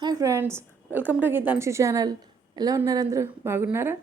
Hi friends welcome to Geetanshi channel. ఎలా ఉన్నారు అందరూ? బాగున్నారా?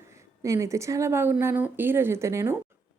నేనైతే చాలా బాగున్నాను. ఈరోజు అయితే నేను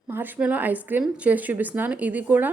మార్ష్మెలో ఐస్ క్రీమ్ చేసి చూపిస్తున్నాను. ఇది కూడా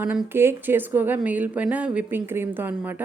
మనం కేక్ చేసుకోగా మిగిలిపోయిన విప్పింగ్ క్రీమ్తో అనమాట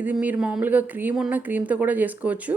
ఇది మీరు మామూలుగా క్రీమ్ ఉన్న క్రీమ్తో కూడా చేసుకోవచ్చు.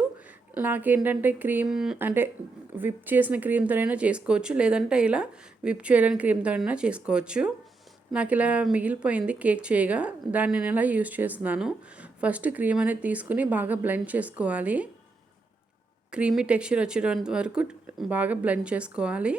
నాకేంటంటే క్రీమ్ అంటే విప్ చేసిన క్రీమ్తోనైనా చేసుకోవచ్చు. లేదంటే ఇలా విప్ చేయలేని క్రీమ్తోనైనా చేసుకోవచ్చు. నాకు ఇలా మిగిలిపోయింది కేక్ చేయగా. దాన్ని నేను ఇలా యూస్ చేస్తున్నాను? ఫస్ట్ క్రీమ్ అనేది తీసుకుని బాగా బ్లెండ్ చేసుకోవాలి. క్రీమీ టెక్స్చర్ వచ్చేటంత వరకు బాగా బ్లెండ్ చేసుకోవాలి.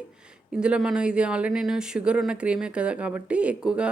ఇందులో మనం ఇది ఆల్రెడీ నేను షుగర్ ఉన్న క్రీమే కదా కాబట్టి ఎక్కువగా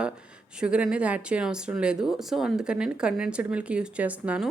షుగర్ అనేది యాడ్ చేయని అవసరం లేదు. సో అందుకని నేను కండెన్స్డ్ మిల్క్ యూస్ చేస్తున్నాను.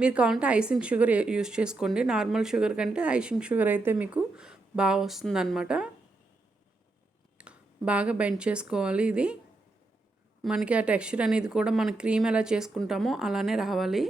మీరు కావాలంటే ఐసింగ్ షుగర్ యూస్ చేసుకోండి. నార్మల్ షుగర్ కంటే ఐసింగ్ షుగర్ అయితే మీకు బాగా వస్తుంది అనమాట బాగా బెండ్ చేసుకోవాలి ఇది. మనకి ఆ టెక్స్చర్ అనేది కూడా మన క్రీమ్ ఎలా చేసుకుంటామో అలానే రావాలి.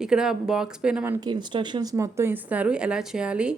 ఇక్కడ బాక్స్ పైన మనకి ఇన్స్ట్రక్షన్స్ మొత్తం ఇస్తారు. ఎలా చేయాలి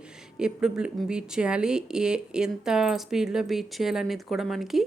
ఎప్పుడు బీట్ చేయాలి ఏ ఎంత స్పీడ్లో బీట్ చేయాలి అనేది కూడా మనకి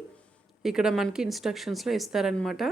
ఇక్కడ మనకి ఇన్స్ట్రక్షన్స్లో ఇస్తారనమాట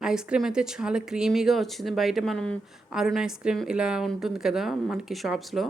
ఐస్ క్రీమ్ అయితే చాలా క్రీమీగా వచ్చింది. బయట మనం అరుణ్ ఐస్ క్రీమ్ ఇలా ఉంటుంది కదా మనకి షాప్స్లో.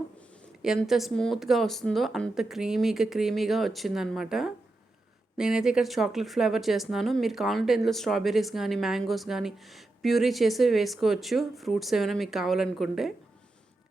ఎంత స్మూత్గా వస్తుందో అంత క్రీమీగా క్రీమీగా వచ్చిందనమాట నేనైతే ఇక్కడ చాక్లెట్ ఫ్లేవర్ చేస్తున్నాను. మీరు కావాలంటే ఇందులో స్ట్రాబెర్రీస్ కానీ మ్యాంగోస్ కానీ ప్యూరీ చేసి వేసుకోవచ్చు. ఫ్రూట్స్ ఏమైనా మీకు కావాలనుకుంటే.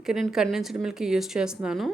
ఇక్కడ నేను కండెన్స్డ్ మిల్క్ యూస్ చేస్తున్నాను.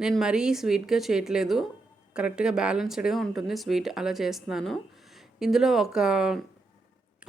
నేను మరీ స్వీట్గా చేయట్లేదు. కరెక్ట్గా బ్యాలెన్స్డ్గా ఉంటుంది. స్వీట్ అలా చేస్తున్నాను. ఇందులో ఒక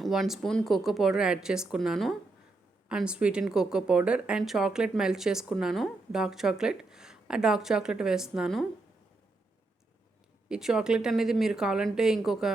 one spoon cocoa powder add చేసుకున్నాను. And sweet and cocoa powder. And chocolate melt చేసుకున్నాను. Dark chocolate. ఆ డార్క్ చాక్లెట్ వేస్తున్నాను. ఈ చాక్లెట్ అనేది మీరు కావాలంటే ఇంకొక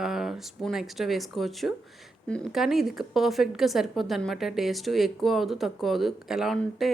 స్పూన్ ఎక్స్ట్రా వేసుకోవచ్చు. కానీ ఇది పర్ఫెక్ట్గా సరిపోద్ది అనమాట టేస్ట్ ఎక్కువ అవదు తక్కువ అవదు ఎలా ఉంటే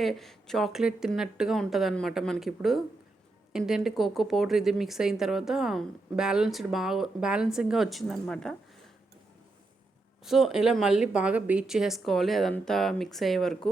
చాక్లెట్ తిన్నట్టుగా ఉంటుంది అనమాట మనకి ఇప్పుడు ఏంటంటే కోకో పౌడర్ ఇది మిక్స్ అయిన తర్వాత బ్యాలెన్స్డ్ బాగా బ్యాలెన్సింగ్గా వచ్చిందనమాట సో ఇలా మళ్ళీ బాగా బీట్ చేసుకోవాలి అదంతా మిక్స్ అయ్యే వరకు.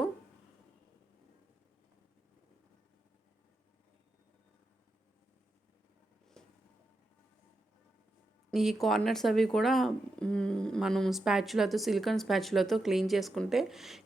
ఈ కార్నర్స్ అవి కూడా మనం స్పాచులతో సిలికాన్ స్పాచులతో క్లీన్ చేసుకుంటే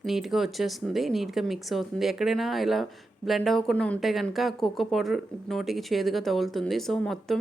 నీట్గా వచ్చేస్తుంది నీట్గా మిక్స్ అవుతుంది. ఎక్కడైనా ఇలా బ్లెండ్ అవ్వకుండా ఉంటే కనుక కోకో పౌడర్ నోటికి చేదుగా తగులుతుంది. సో మొత్తం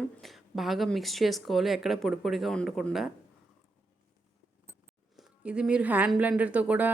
బాగా మిక్స్ చేసుకోవాలి ఎక్కడ పొడి పొడిగా ఉండకుండా. ఇది మీరు హ్యాండ్ బ్లెండర్తో కూడా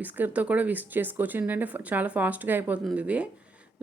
విస్కర్తో కూడా విస్క్ చేసుకోవచ్చు. ఏంటంటే చాలా ఫాస్ట్గా అయిపోతుంది ఇది.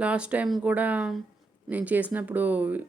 లాస్ట్ టైం కూడా నేను చేసినప్పుడు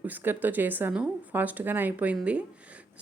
విస్కర్తో చేశాను. ఫాస్ట్గానే అయిపోయింది.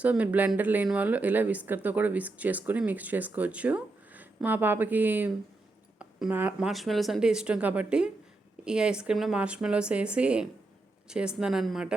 సో మీరు బ్లెండర్ లేని వాళ్ళు ఇలా విస్కర్తో కూడా విస్క్ చేసుకుని మిక్స్ చేసుకోవచ్చు. మా పాపకి మా మార్ష్మెలోస్ అంటే ఇష్టం కాబట్టి ఈ ఐస్ క్రీమ్లో మార్ష్మెలోస్ వేసి చేస్తున్నాను అనమాట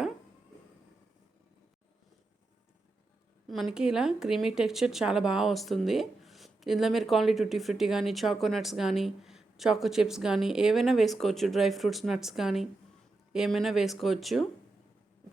మనకి ఇలా క్రీమీ టెక్స్చర్ చాలా బాగా వస్తుంది. ఇందులో మీరు కావాలి టూటీ ఫ్రూటీ కానీ చాకో నట్స్ కానీ చాకో చిప్స్ కానీ ఏవైనా వేసుకోవచ్చు. డ్రై ఫ్రూట్స్ నట్స్ కానీ ఏమైనా వేసుకోవచ్చు.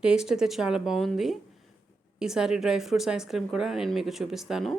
టేస్ట్ అయితే చాలా బాగుంది. ఈసారి డ్రై ఫ్రూట్స్ ఐస్ క్రీమ్ కూడా నేను మీకు చూపిస్తాను.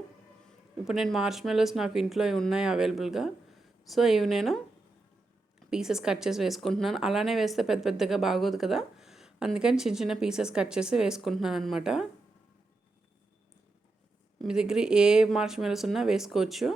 ఇప్పుడు నేను మార్చ్ మెలోస్ నాకు ఇంట్లో ఉన్నాయి అవైలబుల్గా. సో ఇవి నేను పీసెస్ కట్ చేసి వేసుకుంటున్నాను. అలానే వేస్తే పెద్ద పెద్దగా బాగోదు కదా. అందుకని చిన్న చిన్న పీసెస్ కట్ చేసి వేసుకుంటున్నాను అనమాట మీ దగ్గర ఏ మార్చ్ మెలోస్ ఉన్నా వేసుకోవచ్చు.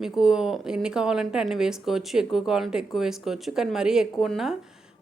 మీకు ఎన్ని కావాలంటే అన్ని వేసుకోవచ్చు. ఎక్కువ కావాలంటే ఎక్కువ వేసుకోవచ్చు. కానీ మరీ ఎక్కువ ఉన్నా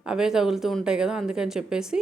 అవే తగులుతూ ఉంటాయి కదా అందుకని చెప్పేసి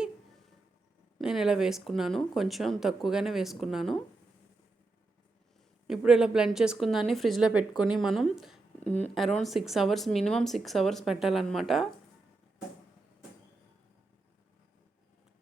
నేను ఇలా వేసుకున్నాను కొంచెం తక్కువగానే వేసుకున్నాను. ఇప్పుడు ఇలా బ్లెండ్ చేసుకుందాన్ని ఫ్రిడ్జ్లో పెట్టుకొని మనం around six hours minimum six hours పెట్టాలన్నమాట.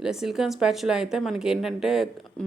ఇలా సిలికాన్ స్పాచులా అయితే మనకి ఏంటంటే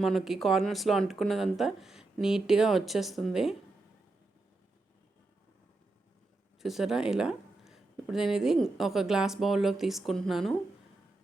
మనకి కార్నర్స్లో అంటుకున్నదంతా నీట్గా వచ్చేస్తుంది. చూసారా ఇలా? ఇప్పుడు నేను ఇది ఒక గ్లాస్ బౌల్లోకి తీసుకుంటున్నాను.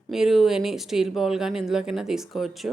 మీరు ఎనీ స్టీల్ బౌల్ కానీ ఇందులోకైనా తీసుకోవచ్చు.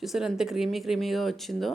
చూసారు ఎంత క్రీమీ క్రీమీగా వచ్చిందో?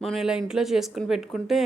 మనం ఇలా ఇంట్లో చేసుకుని పెట్టుకుంటే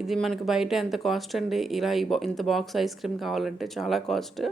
ఇది మనకు బయట ఎంత కాస్ట్ అండి? ఇలా ఈ ఇంత బాక్స్ ఐస్ క్రీమ్ కావాలంటే చాలా కాస్ట్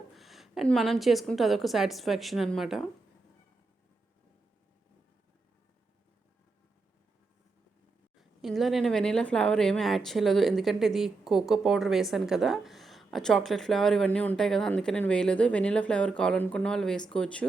అండ్ మనం చేసుకుంటే అదొక సాటిస్ఫాక్షన్ అనమాట ఇందులో నేను వెనీలా ఫ్లేవర్ ఏమీ యాడ్ చేయలేదు. ఎందుకంటే ఇది కోకో పౌడర్ వేసాను కదా. ఆ చాక్లెట్ ఫ్లేవర్ ఇవన్నీ ఉంటాయి కదా అందుకే నేను వేయలేదు. వెనీలా ఫ్లేవర్ కావాలనుకున్న వాళ్ళు వేసుకోవచ్చు.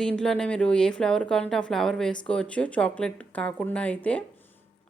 దీంట్లోనే మీరు ఏ ఫ్లేవర్ కావాలంటే ఆ ఫ్లేవర్ వేసుకోవచ్చు. చాక్లెట్ కాకుండా అయితే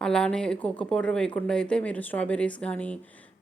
అలానే కోకో పౌడర్ వేయకుండా అయితే మీరు స్ట్రాబెర్రీస్ కానీ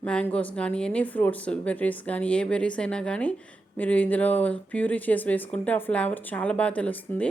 మ్యాంగోస్ కానీ ఎనీ ఫ్రూట్స్ బెర్రీస్ కానీ ఏ బెర్రీస్ అయినా కానీ మీరు ఇందులో ప్యూరీ చేసి వేసుకుంటే ఆ ఫ్లేవర్ చాలా బాగా తెలుస్తుంది.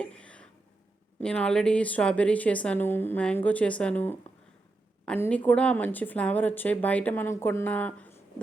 నేను ఆల్రెడీ స్ట్రాబెర్రీ చేశాను మ్యాంగో చేశాను అన్నీ కూడా మంచి ఫ్లేవర్ వచ్చాయి. బయట మనం కొన్న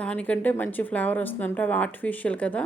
దానికంటే మంచి ఫ్లేవర్ వస్తుందంటే. అవి ఆర్టిఫిషియల్ కదా.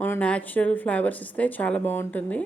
మనం న్యాచురల్ ఫ్లేవర్స్ ఇస్తే చాలా బాగుంటుంది.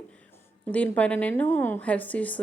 దీనిపైన నేను హెర్సీస్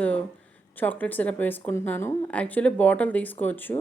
చాక్లెట్ సిరప్ వేసుకుంటున్నాను. యాక్చువల్లీ బాటిల్ తీసుకోవచ్చు.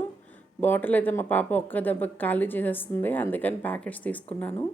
బాటిల్ అయితే మా పాప ఒక్క దెబ్బకి ఖాళీ చేసేస్తుంది. అందుకని ప్యాకెట్స్ తీసుకున్నాను.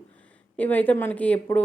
ఇవైతే మనకి ఎప్పుడు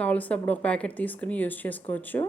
కావలసినప్పుడు ఒక ప్యాకెట్ తీసుకుని యూజ్ చేసుకోవచ్చు.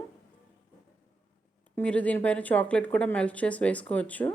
మీరు దీనిపైన చాక్లెట్ కూడా మెల్ట్ చేసి వేసుకోవచ్చు.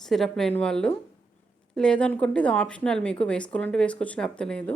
సిరప్ లేని వాళ్ళు. లేదనుకుంటే ఇది ఆప్షనల్ మీకు వేసుకోవాలంటే వేసుకోవచ్చు లేకపోతే లేదు.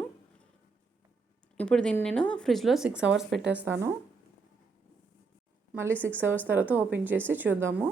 ఇప్పుడు దీన్ని నేను ఫ్రిడ్జ్లో సిక్స్ అవర్స్ పెట్టేస్తాను. మళ్ళీ సిక్స్ అవర్స్ తర్వాత ఓపెన్ చేసి చూద్దాము.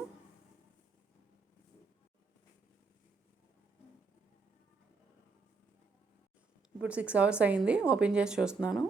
ఇప్పుడు సిక్స్ అవర్స్ అయింది ఓపెన్ చేసి చూస్తున్నాను.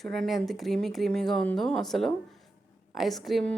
చూడండి ఎంత క్రీమీ క్రీమీగా ఉందో అసలు. Ice cream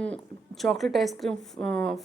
chocolate ice cream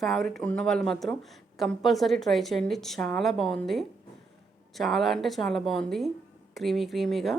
favourite ఉన్న వాళ్ళు మాత్రం కంపల్సరీ ట్రై చేయండి. చాలా బాగుంది. చాలా అంటే చాలా బాగుంది. క్రీమీ క్రీమీగా.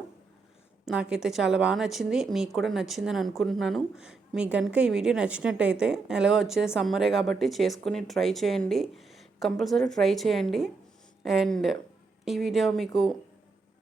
నాకైతే చాలా బాగా నచ్చింది. మీకు కూడా నచ్చిందని అనుకుంటున్నాను. మీకు కనుక ఈ వీడియో నచ్చినట్టయితే ఎలాగో వచ్చేది సమ్మరే కాబట్టి చేసుకుని ట్రై చేయండి. కంపల్సరీ ట్రై చేయండి. అండ్ ఈ వీడియో మీకు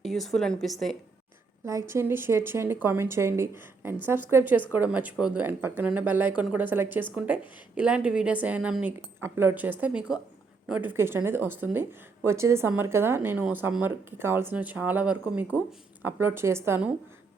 యూస్ఫుల్ అనిపిస్తే లైక్ చేయండి షేర్ చేయండి కామెంట్ చేయండి. అండ్ సబ్స్క్రైబ్ చేసుకోవడం మర్చిపోవద్దు. అండ్ పక్కన ఉన్న బెల్ ఐకాన్ కూడా సెలెక్ట్ చేసుకుంటే ఇలాంటి వీడియోస్ ఏమైనా మీకు అప్లోడ్ చేస్తే మీకు నోటిఫికేషన్ అనేది వస్తుంది. వచ్చేది సమ్మర్ కదా నేను సమ్మర్కి కావాల్సిన చాలా వరకు మీకు అప్లోడ్ చేస్తాను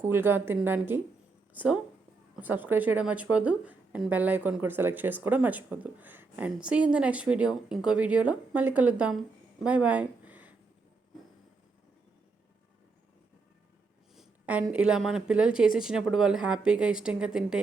కూల్గా తినడానికి. సో సబ్స్క్రైబ్ చేయడం మర్చిపోద్దు అండ్ బెల్ ఐకాన్ కూడా సెలెక్ట్ చేసుకోవడం మర్చిపోద్దు and see in the next video. ఇంకో వీడియోలో మళ్ళీ కలుద్దాం. బాయ్ బాయ్ అండ్ ఇలా మన పిల్లలు చేసి ఇచ్చినప్పుడు వాళ్ళు హ్యాపీగా ఇష్టంగా తింటే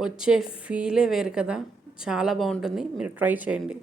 వచ్చే ఫీలే వేరు కదా. చాలా బాగుంటుంది. మీరు ట్రై చేయండి.